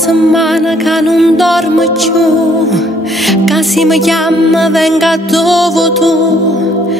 settimana che non dormo più, che si mi chiama venga dove tu,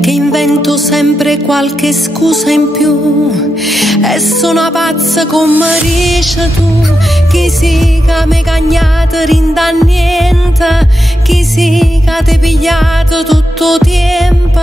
che invento sempre qualche scusa in più, e sono pazza come dici tu, chi si che mi cagnate rinda niente, chi si che ti pigliate tutto tempo,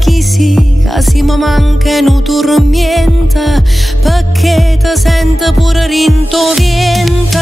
chisi, casi mi mancano tormenta, pacchetta senta pure rintovienta.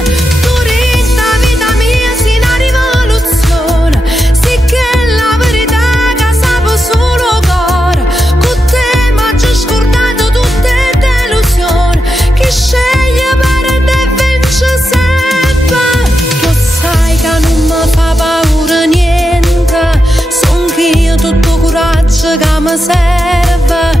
non mi serve,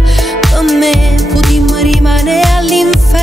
per me potremmo rimanere all'inferno.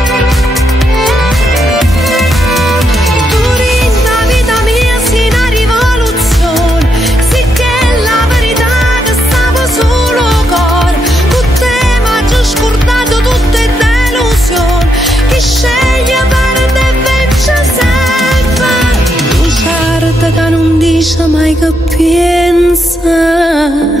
Samai che pensa,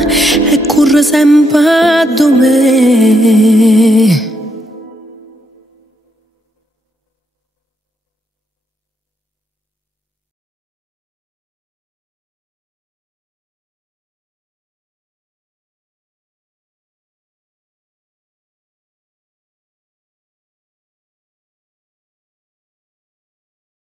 e corre sempre a me.